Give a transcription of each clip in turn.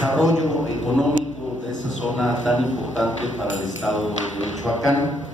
desarrollo económico de esa zona tan importante para el estado de Michoacán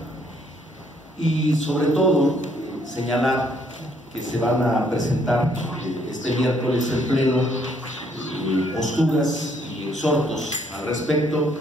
y sobre todo eh, señalar que se van a presentar eh, este miércoles en pleno eh, posturas y exhortos al respecto.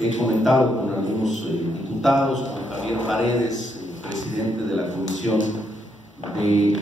He comentado con algunos diputados, con Javier Paredes, presidente de la Comisión de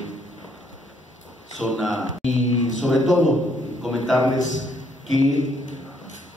Zona, y sobre todo comentarles que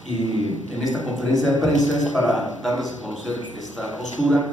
en esta conferencia de prensa es para darles a conocer esta postura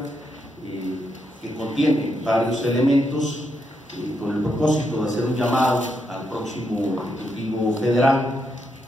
que contiene varios elementos eh, con el propósito de hacer un llamado al próximo Ejecutivo Federal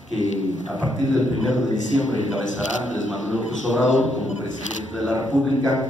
que a partir del 1 de diciembre encabezará Andrés Manuel López Obrador como presidente de la República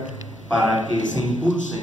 para que se impulse,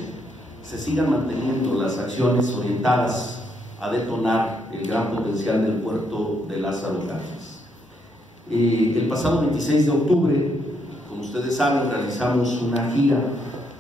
se sigan manteniendo las acciones orientadas a detonar el gran potencial del puerto de Lázaro Cárdenas. El pasado 26 de octubre, como ustedes saben, realizamos una gira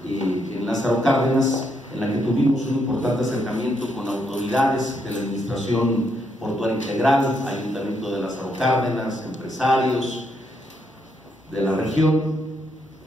eh, en Lázaro Cárdenas, en la que tuvimos un importante acercamiento con autoridades de la Administración Portuaria Integral, Ayuntamiento de Lázaro Cárdenas, empresarios de la región,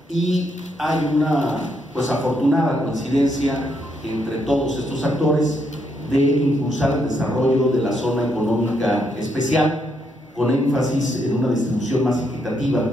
y hay una pues afortunada coincidencia entre todos estos actores de impulsar el desarrollo de la zona económica especial, con énfasis en una distribución más equitativa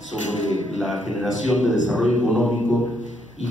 sobre la generación de desarrollo económico y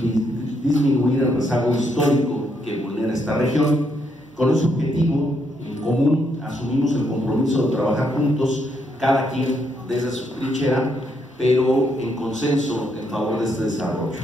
disminuir el rezago histórico que vulnera esta región. Con ese objetivo en común asumimos el compromiso de trabajar juntos, cada quien desde su trinchera, pero en consenso en favor de este desarrollo.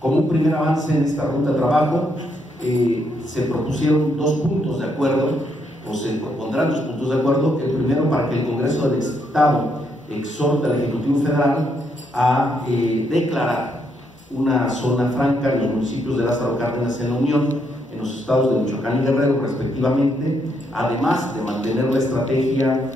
Como un primer avance en esta ruta de trabajo, eh, se propusieron dos puntos de acuerdo, o se propondrán dos puntos de acuerdo. El primero, para que el Congreso del Estado exhorte al Ejecutivo Federal a eh, declarar una zona franca en los municipios de Lázaro Cárdenas en la Unión, en los estados de Michoacán y Guerrero respectivamente, además de mantener la estrategia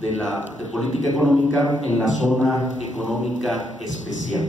de, la, de política económica en la zona económica especial.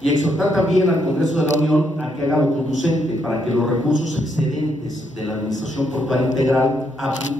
Y exhortar también al Congreso de la Unión a que haga lo conducente para que los recursos excedentes de la Administración Portuaria Integral, API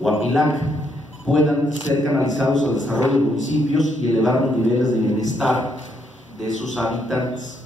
o APILAC, puedan ser canalizados al desarrollo de municipios y elevar los niveles de bienestar de sus habitantes.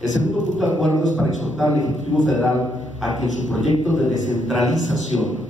El segundo punto de acuerdo es para exhortar al Ejecutivo Federal a que en su proyecto de descentralización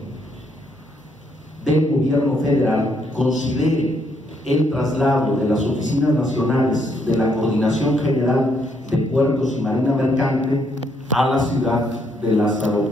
del gobierno federal considere el traslado de las oficinas nacionales de la Coordinación General de Puertos y Marina Mercante a la ciudad de Lázaro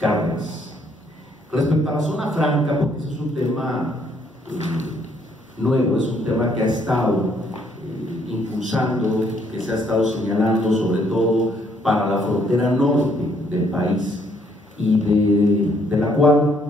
Cárdenas. Respecto a la zona franca, porque ese es un tema eh, nuevo, es un tema que ha estado impulsando, que se ha estado señalando sobre todo para la frontera norte del país y de, la cual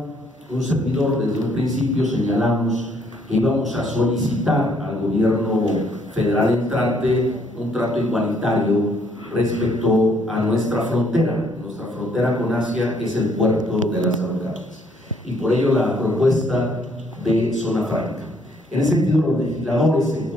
un servidor desde un principio señalamos íbamos a solicitar al gobierno federal entrante un trato igualitario respecto a nuestra frontera. Nuestra frontera con Asia es el puerto de las Arrogadas y por ello la propuesta de zona franca. En ese sentido, los legisladores, en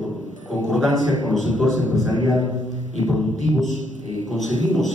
concordancia con los sectores empresarial y productivos, eh,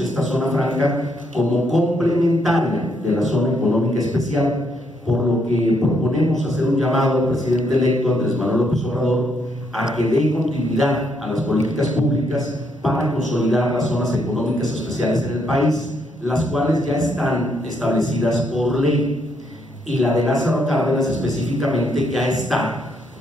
esta zona franca como complementaria de la zona económica especial, por lo que proponemos hacer un llamado al presidente electo Andrés Manuel López Obrador a que dé continuidad a las políticas públicas para consolidar las zonas económicas especiales en el país, las cuales ya están establecidas por ley. Y la de Lázaro Cárdenas específicamente ya está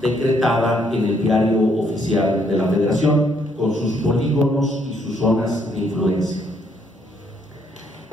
decretada en el diario oficial de la Federación con sus polígonos y sus zonas de influencia.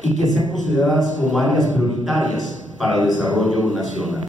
Y que sean consideradas como áreas prioritarias para desarrollo nacional.